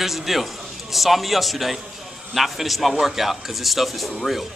Here's the deal. You saw me yesterday, not finished my workout because this stuff is for real.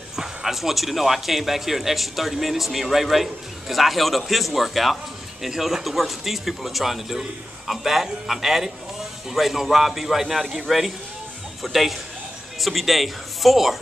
I just want you to know I came back here an extra 30 minutes, me and Ray Ray, because I held up his workout and held up the work that these people are trying to do. I'm back, I'm at it. We're waiting on Rob B right now to get ready for day, this will be day four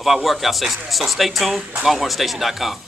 of our workout. So stay tuned, longhornstation.com.